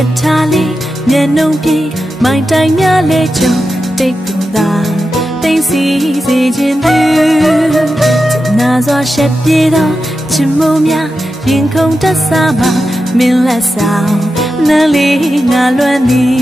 က်ထားလေးမျက်နှုံပြေမိုင်တိုင်များလဲကြုံတိတ်ကုန်သာတိတ်စီစေခြင်းသူနာစွာရှက်ပြေသောချစ်မိုးများရင်ခုန်တက်စားမှမင်းလက်ဆောင်နန်းလေးငါလွမ်းသည်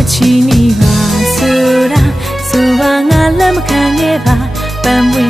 အချီးနီပါဆိုတာဆိုပါငါလက်မခံခဲ့ပါပန်းပွင့်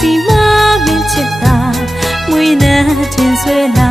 စိမ့်စီမမင်းချစ်တာငွေနဲ့တင်ဆွဲလာ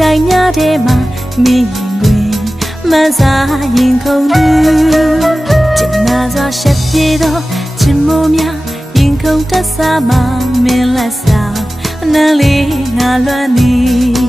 တိုင်များထဲမှာမင်းရင်တွင်မဆာရင်ခုန်သူကျင်နာစွာရှက်ပြေသောချစ်မိုးများရင်ခုန်တတ်စားမှမင်းလက်ဆောင်အနံလေးငါလွမ်းသည်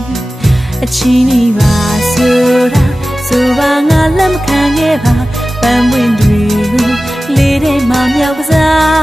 အချီးနီပါဆိုတာဆိုပါငါလက်မခံခဲ့ပါပန်းပွင့်တွေကိုလေးထဲမှာမြောက်ကစား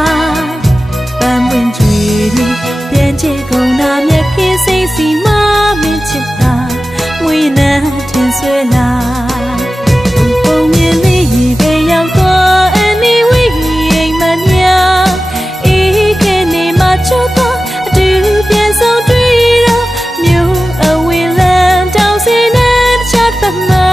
တခြားပတ်မှာ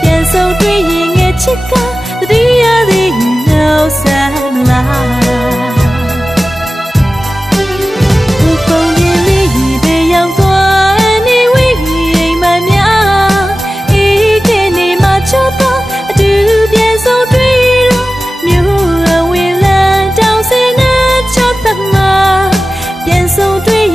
ပြန်ဆုံးတွေ့ရင်ငယ်ချစ်ကတတိယ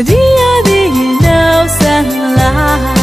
တတိယသည်နောက်ဆန်းလာ